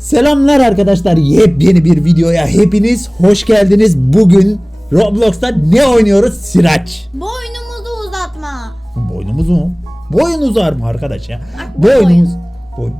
Selamlar arkadaşlar. Yepyeni bir videoya hepiniz hoş geldiniz. Bugün Roblox'ta ne oynuyoruz? Sıraç. Boynumuzu uzatma. Boynumuz mu? Boyun uzar mı arkadaş ya? bu Boynumuz. Boyun.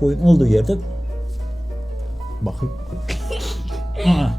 Boyun olduğu yerde. Aa,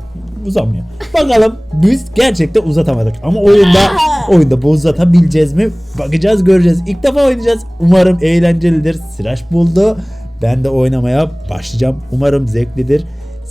uzamıyor. Bakalım biz gerçekten uzatamadık ama oyunda oyunda bu uzatabileceğiz mi? Bakacağız göreceğiz. İlk defa oynayacağız. Umarım eğlencelidir. Sıraç buldu. Ben de oynamaya başlayacağım. Umarım zevklidir.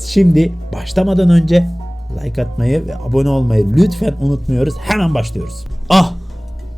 Şimdi başlamadan önce like atmayı ve abone olmayı lütfen unutmuyoruz. Hemen başlıyoruz. Ah!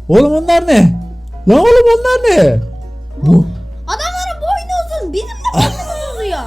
Oğlum onlar ne? Lan oğlum onlar ne? Bu Adamların boynu uzun. Bizim de boynumuz uzuyor.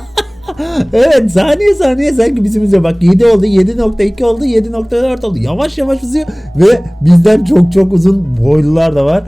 evet saniye saniye sanki bizim üzere bak 7 oldu 7.2 oldu 7.4 oldu yavaş yavaş uzuyor ve bizden çok çok uzun boylular da var.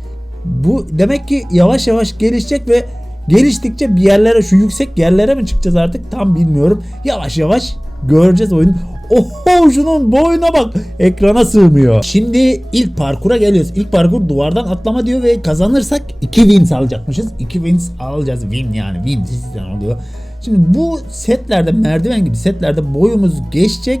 Bu demek ki yavaş yavaş gelişecek ve geliştikçe bir yerlere şu yüksek yerlere mi çıkacağız artık tam bilmiyorum. Yavaş yavaş göreceğiz oyunu. Oho şunun boyuna bak ekrana sığmıyor. Şimdi ilk parkura geliyoruz. İlk parkur duvardan atlama diyor ve kazanırsak 2 wins alacakmışız. 2 wins alacağız. Win yani win sizden oluyor. Şimdi bu setlerde merdiven gibi setlerde boyumuz geçecek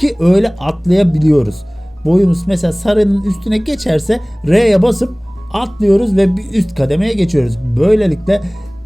ki öyle atlayabiliyoruz. Boyumuz mesela sarının üstüne geçerse R'ye basıp atlıyoruz ve bir üst kademeye geçiyoruz. Böylelikle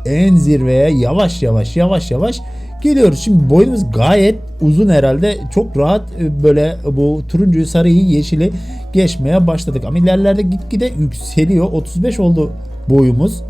en zirveye yavaş yavaş yavaş yavaş geliyoruz. Şimdi boyumuz gayet uzun herhalde. Çok rahat e, böyle bu turuncuyu, sarıyı, yeşili geçmeye başladık. Ama ilerlerde gitgide yükseliyor. 35 oldu boyumuz.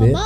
Ve Baba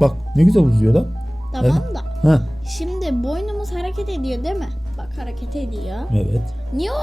bak ne güzel uzuyor lan. Tamam da. Ha, Şimdi boynumuz hareket ediyor değil mi? Bak hareket ediyor. evet. Niye o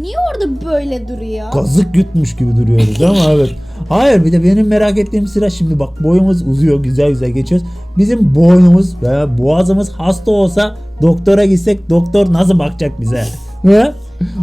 niye orada böyle duruyor? Kazık yutmuş gibi duruyoruz ama evet. Hayır bir de benim merak ettiğim sıra şimdi bak boyumuz uzuyor güzel güzel geçiyoruz. Bizim boynumuz veya boğazımız hasta olsa doktora gitsek doktor nasıl bakacak bize?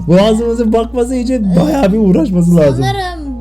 Boğazımızın bakması için bayağı bir uğraşması lazım. Sanırım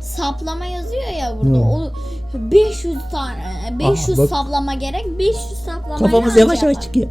saplama yazıyor ya burada. Hı. O 500 tane 500 bak. saplama gerek. 500 saplama Kafamız yavaş yavaş çıkıyor.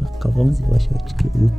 Bak, Kafamız yavaş yavaş çıkıyor.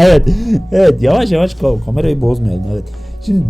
Evet. Evet yavaş yavaş ka- kamerayı bozmayalım evet. Şimdi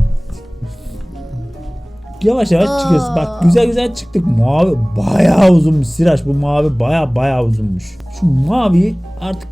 yavaş yavaş çıkıyoruz. Bak güzel güzel çıktık. Mavi bayağı uzunmuş Siraç. Bu mavi bayağı bayağı uzunmuş. Şu mavi artık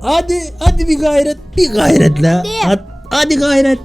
hadi hadi bir gayret bir gayretle. Hadi, hadi gayret.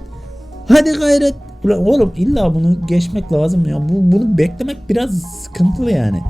Hadi gayret. Ulan oğlum illa bunu geçmek lazım ya. Bu, bunu beklemek biraz sıkıntılı yani.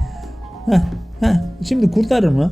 Heh, heh. Şimdi kurtarır mı?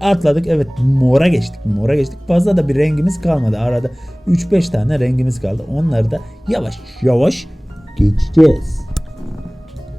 Atladık evet mora geçtik mora geçtik fazla da bir rengimiz kalmadı arada 3-5 tane rengimiz kaldı onları da yavaş yavaş geçeceğiz.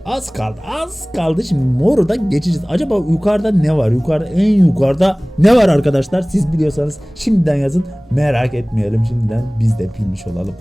Az kaldı az kaldı şimdi moru da geçeceğiz. Acaba yukarıda ne var? Yukarıda en yukarıda ne var arkadaşlar? Siz biliyorsanız şimdiden yazın merak etmeyelim şimdiden biz de bilmiş olalım.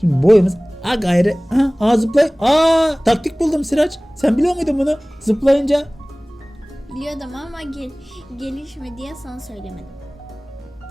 Şimdi boyumuz a gayrı ha, aa zıplay aa taktik buldum Sıraç sen biliyor muydun bunu zıplayınca Biliyordum ama gel, gelişme diye sana söylemedim.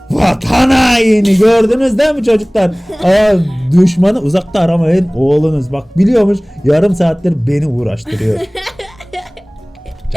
Vatan haini gördünüz değil mi çocuklar? Aa, düşmanı uzakta aramayın oğlunuz. Bak biliyormuş yarım saattir beni uğraştırıyor.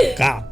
Şaka.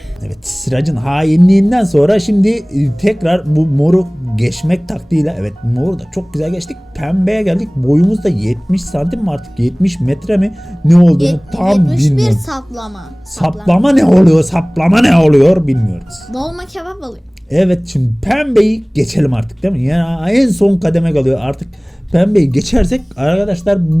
Evet sıracın hainliğinden sonra şimdi e, tekrar bu moru geçmek taktiğiyle evet moru da çok güzel geçtik. Pembeye geldik. Boyumuz da 70 santim mi artık 70 metre mi ne olduğunu Yet- tam 71 bilmiyorum. saplama. Saplama ne oluyor? Saplama ne oluyor bilmiyoruz. Dolma kebap alıyor. Evet şimdi pembeyi geçelim artık değil mi? Yani en son kademe kalıyor artık. Pembeyi geçersek arkadaşlar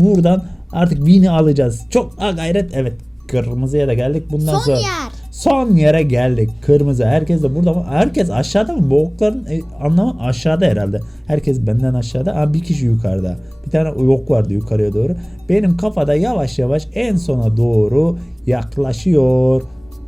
buradan artık win'i alacağız. Çok ha gayret evet kırmızıya da geldik. Bundan Son sonra yer. son yere geldik. Kırmızı herkes de burada ama herkes aşağıda mı? Bu okların e, anlamı aşağıda herhalde. Herkes benden aşağıda. Ama bir kişi yukarıda. Bir tane ok vardı yukarıya doğru. Benim kafada yavaş yavaş en sona doğru yaklaşıyor.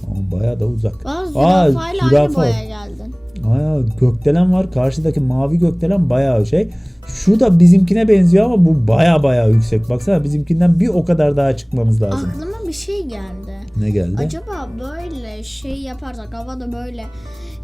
Ama bayağı da uzak. Aa, Aa, zürafayla aynı zürafa. boya geldin. Aya gökdelen var. Karşıdaki mavi gökdelen bayağı şey. Şu da bizimkine benziyor ama bu bayağı bayağı yüksek. Baksana bizimkinden bir o kadar daha çıkmamız lazım. Aklıma bir şey geldi. Ne geldi? Acaba böyle şey yaparsak havada böyle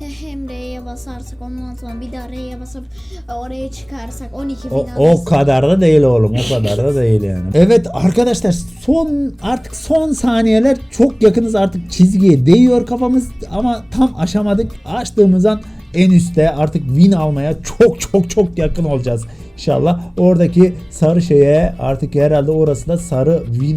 e, hem R'ye basarsak ondan sonra bir daha R'ye basıp e, oraya çıkarsak 12 O, falan. o kadar da değil oğlum. O kadar da değil yani. Evet arkadaşlar son artık son saniyeler çok yakınız artık çizgiye değiyor kafamız ama tam aşamadık. Açtığımız an en üstte artık win almaya çok çok çok yakın olacağız. İnşallah oradaki sarı şeye artık herhalde orası da sarı win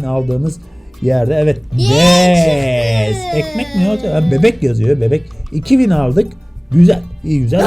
aldığımız yerde. Evet. Yes! Ekmek mi? Ha, bebek yazıyor. Bebek. 2000 aldık. Güzel. İyi güzel.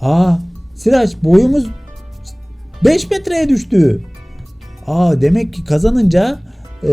Aa, Siraç boyumuz 5 metreye düştü. Aa demek ki kazanınca eee,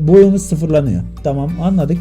boyumuz sıfırlanıyor. Tamam anladık.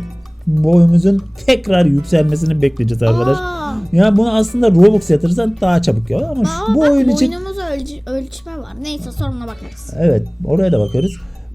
Boyumuzun tekrar yükselmesini bekleyeceğiz arkadaş. Aa, Ya bunu aslında Robux yatırırsan daha çabuk ya ama şu- aa, bu bak, oyun için boynumuz ölç- ölçme var. Neyse sonra bakarız. evet oraya da bakarız.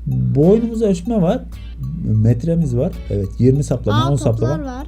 Boynumuz ölçme var. Metremiz var. Evet 20 saplama Aa 10 toplar saplama. var.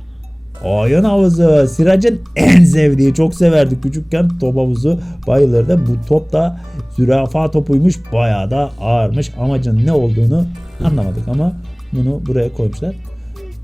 Oyun havuzu. Siracın en sevdiği. Çok severdi küçükken top havuzu. Bayılırdı. Bu top da zürafa topuymuş. Bayağı da ağırmış. Amacın ne olduğunu anlamadık ama bunu buraya koymuşlar.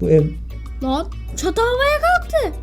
Bu ev Lan çatı havaya kalktı.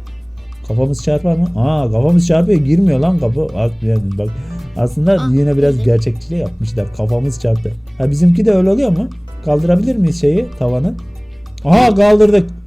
kafamız çarpar mı? Aa kafamız çarpıyor. Girmiyor lan kapı. Yani bak. Aslında Ah, yine biraz girdi. gerçekçiliği yapmışlar. Kafamız çarptı. Ha bizimki de öyle oluyor mu? Kaldırabilir miyiz şeyi tavanı? Aha kaldırdık.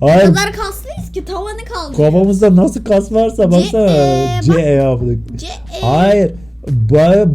O Hayır kadar kaslıyız ki tavanı kaldı. Kafamızda nasıl kas varsa baksana. C, C, bak. yaptık. C E. Hayır. Baya,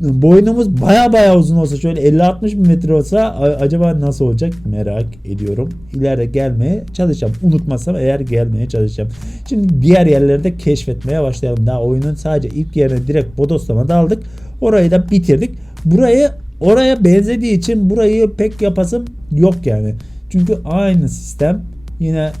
boynumuz baya baya uzun olsa şöyle 50-60 metre olsa acaba nasıl olacak merak ediyorum. İleride gelmeye çalışacağım. Unutmazsam eğer gelmeye çalışacağım. Şimdi diğer yerleri de keşfetmeye başlayalım. Daha oyunun sadece ilk yerine direkt Bodoslama'da aldık. Orayı da bitirdik. Burayı oraya benzediği için burayı pek yapasım yok yani. Çünkü aynı sistem yine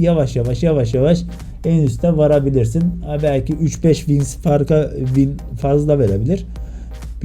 yavaş yavaş yavaş yavaş en üste varabilirsin. Belki 3-5 win farka win fazla verebilir.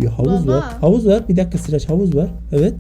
Bir havuz Baba. var. Havuz var. Bir dakika Sıraç havuz var. Evet.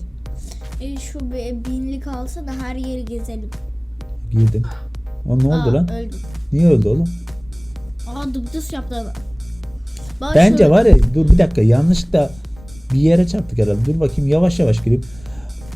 E, şu binlik alsa da her yeri gezelim. Girdim. O ne oldu Aa, lan? Öldüm. Niye öldü oğlum? Aa dıptıs yaptı adam. Bak Bence var ya dur bir dakika yanlışlıkla bir yere çarptık herhalde. Dur bakayım yavaş yavaş gireyim.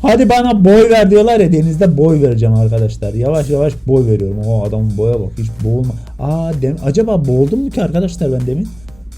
Hadi bana boy ver diyorlar ya denizde boy vereceğim arkadaşlar. Yavaş yavaş boy veriyorum. O adamın boya bak hiç boğulma. Aa dem acaba boğuldum mu ki arkadaşlar ben demin?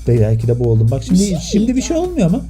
Belki de boğuldum. Bak şimdi Bir şey şimdi bir şey olmuyor ama.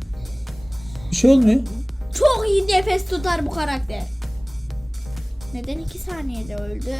Bir şey olmuyor. Çok iyi nefes tutar bu karakter. Neden iki saniyede öldü?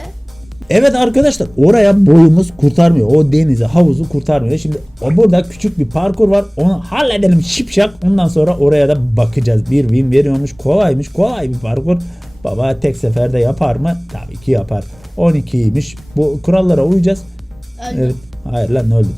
Evet arkadaşlar oraya boyumuz kurtarmıyor. O denizi havuzu kurtarmıyor. Şimdi o burada küçük bir parkur var. Onu halledelim şipşak. Ondan sonra oraya da bakacağız. Bir win veriyormuş. Kolaymış. Kolay bir parkur. Baba tek seferde yapar mı? Tabii ki yapar. 12'ymiş. Bu kurallara uyacağız. Öldü. Evet. Hayır lan öldüm.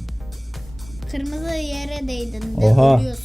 Kırmızı yere değdin de Oha. ölüyorsun.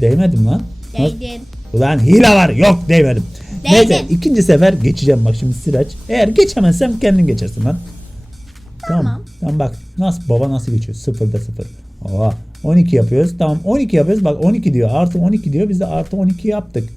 Değmedim lan. Nasıl? Değdin. Ulan hile var. Yok değmedim. Değdin. Neyse ikinci sefer geçeceğim bak şimdi Sıraç. Eğer geçemezsem kendin geçersin lan. Tamam. Tamam. Tamam bak nasıl baba nasıl geçiyor? Sıfırda sıfır. Oha. 12 yapıyoruz. Tamam 12 yapıyoruz. Bak 12 diyor. Artı 12 diyor. Biz de artı 12 yaptık.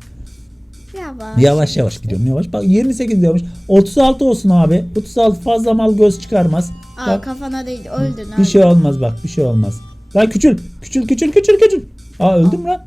Yavaş. Yavaş yavaş gidiyorum. Yavaş. Bak 28 diyormuş. 36 olsun abi. 36 fazla mal göz çıkarmaz. Aa Bak kafana değdi öldün öldün. bir şey olmaz bak. Bir şey olmaz. Lan küçül. Küçül küçül küçül küçül. Aa öldüm lan.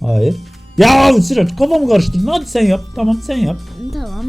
Hayır. Ya Sıraç kafamı karıştırdın. Hadi sen yap. Tamam sen yap. Tamam.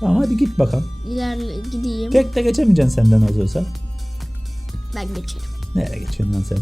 Tamam hadi git bakalım. İlerle gideyim. Tek de geçemeyeceksin senden az olsa. Ben geçerim. Nereye geçiyorsun lan sen?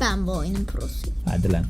Ben bu oyunun prosuyum. Hadi lan.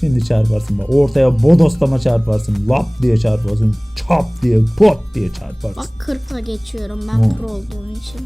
Şimdi çarparsın bak. Ortaya bodoslama çarparsın. Lap diye çarparsın. Çap diye pot diye çarparsın. Bak 40'la geçiyorum ben Oo. pro olduğum için.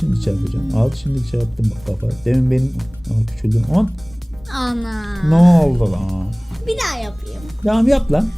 Şimdi çarpacağım. Al şimdi çarptım bak kafa. Demin benim Aa, küçüldüm. On. Ana. Ne oldu lan? Bir daha yapayım. Tamam yap lan.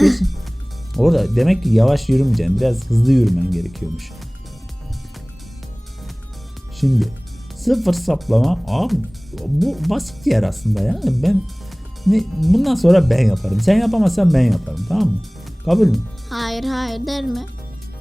Orada demek ki yavaş yürümeyeceksin. Biraz hızlı yürümen gerekiyormuş. Şimdi sıfır saplama. Abi bu basit yer aslında ya. Ben ne, bundan sonra ben yaparım. Sen yapamazsan ben yaparım. Tamam mı? Kabul mü? Hayır hayır der mi?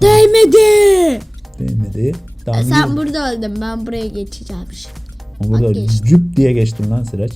Değmedi. Değmedi. Tamam, Sen yürü. burada öldün ben buraya geçeceğim şimdi. Burada Bak geçtim. cüp diye geçtim lan Sıraç.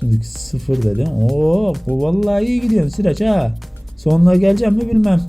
Şimdi sıfır dedim. Oo, bu vallahi iyi gidiyorsun Sıraç ha. Sonuna geleceğim mi bilmem.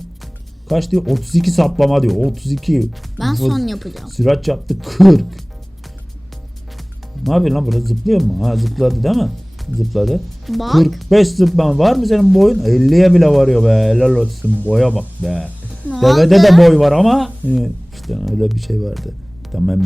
Kaç diyor? 32 saplama diyor. 32. Ben Bu- son yapacağım. Sıraç yaptı 40. Ne yapıyorsun lan burada zıplıyor mu? Ha zıpladı değil mi? Zıpladı. Bak. 45 zıplama var mı senin boyun? 50'ye bile varıyor be. Helal olsun. Boya bak be. Ne Devede oldu? de boy var ama e, işte öyle bir şey vardı. Tamam.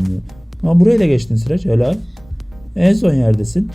Ama burayı da geçtin Sıraç. Helal. En son yerdesin.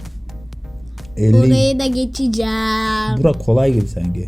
50. Burayı da geçeceğim. Bura kolay gibi sanki.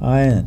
Aynen.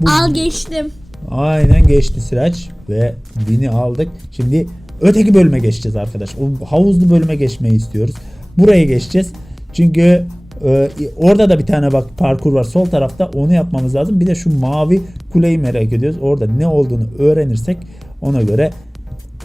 Bu- Al geçtim. Aynen geçti Sıraç ve bini aldık. Şimdi öteki bölüme geçeceğiz arkadaş. O havuzlu bölüme geçmeyi istiyoruz. Buraya geçeceğiz. Çünkü Ee, orada da bir tane bak parkur var sol tarafta onu yapmamız lazım. Bir de şu mavi kuleyi merak ediyoruz. Orada ne olduğunu öğrenirsek ona göre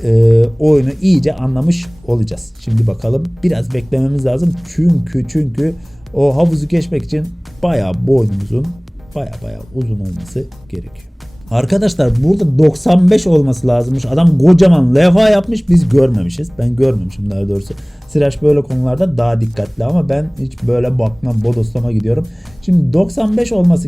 e, oyunu iyice anlamış olacağız. Şimdi bakalım biraz beklememiz lazım. Çünkü çünkü o havuzu geçmek için bayağı boynumuzun bayağı bayağı uzun olması gerekiyor. Arkadaşlar burada 95 olması lazımmış. Adam kocaman levha yapmış biz görmemişiz. Ben görmemişim daha doğrusu. Sıraç böyle konularda daha dikkatli ama ben hiç böyle bakmam bodoslama gidiyorum. Şimdi 95 olması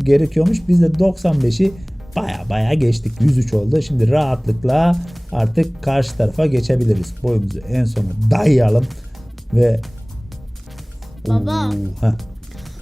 gerekiyormuş. Biz de 95'i baya baya geçtik. 103 oldu. Şimdi rahatlıkla artık karşı tarafa geçebiliriz. Boyumuzu en sona dayayalım ve Baba. Oo, heh.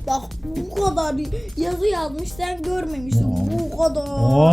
Bak bu kadar yazı yazmış sen görmemişsin. Ya. Bu kadar.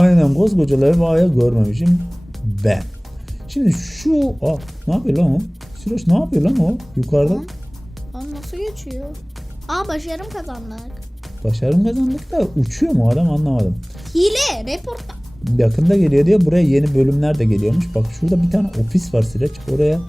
Aynen koskoca levhayı görmemişim ben. Şimdi şu Aa, ne yapıyor lan o? Siroş ne yapıyor lan o? Yukarıda. Lan nasıl geçiyor? Aa başarım kazandık. Başarım kazandık da uçuyor mu adam anlamadım. Hile reporta. Yakında geliyor diyor. Buraya yeni bölümler de geliyormuş. Bak şurada bir tane ofis var Siraç. Oraya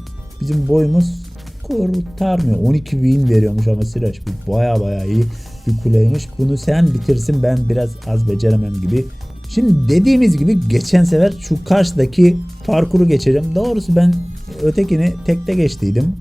bizim boyumuz kurtarmıyor. 12 bin veriyormuş ama Siraç bu baya baya iyi bir kuleymiş. Bunu sen bitirsin ben biraz az beceremem gibi. Şimdi dediğimiz gibi geçen sefer şu karşıdaki parkuru geçeceğim. Doğrusu ben ötekini tekte geçtiydim.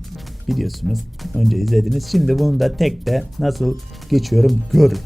Biliyorsunuz. Önce izlediniz. Şimdi bunu da tekte nasıl geçiyorum görün.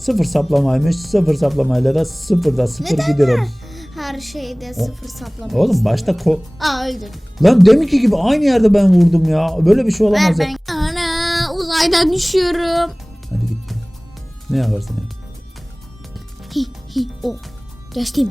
Sıfır saplamaymış. Sıfır saplamayla da sıfırda sıfır Neden gidiyorum. Her şeyde sıfır saplama. Oğlum başta ko- Aa öldüm. Lan deminki gibi aynı yerde ben vurdum ya. Böyle bir şey Ver olamaz ya. ben. Ana uzaydan düşüyorum. Hadi git. Ne yaparsın ya? Hi hi oh. Geçtim.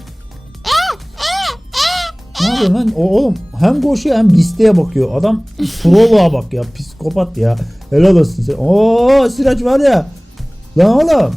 Ne yapıyorsun lan? O, oğlum hem koşuyor hem listeye bakıyor. Adam proluğa bak ya. Psikopat ya. Helal olsun sen. Oo Siraç var ya. Lan oğlum.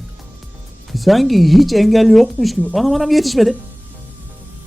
Sanki hiç engel yokmuş gibi. Anam anam yetişmedi.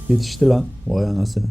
Yetişti lan. Vay anasını.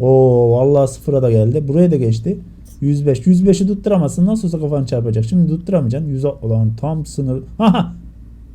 Oo vallahi sıfıra da geldi. Buraya da geçti. 105. 105'i tutturamazsın. Nasıl olsa kafanı çarpacak. Şimdi tutturamayacaksın. 100 olan tam sınır. Haha.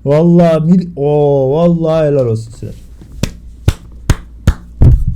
Vallahi mil. Oo vallahi helal olsun.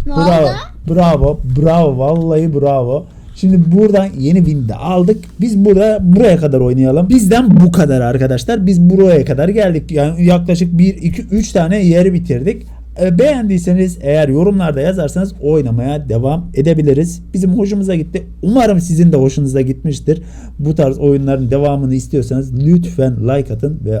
Ne Bravo. Bravo. Bravo. Vallahi bravo. Şimdi buradan yeni win de aldık. Biz burada buraya kadar oynayalım. Bizden bu kadar arkadaşlar. Biz buraya kadar geldik. Yani yaklaşık 1 2 3 tane yeri bitirdik. E, Beğendiyseniz eğer yorumlarda yazarsanız oynamaya devam edebiliriz. Bizim hoşumuza gitti. Umarım sizin de hoşunuza gitmiştir. Bu tarz oyunların devamını istiyorsanız lütfen like atın ve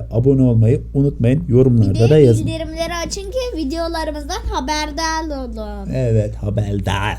abone olmayı unutmayın. Bir Yorumlarda da de yazın. bildirimleri açın ki videolarımızdan haberdar olun. Evet haberdar.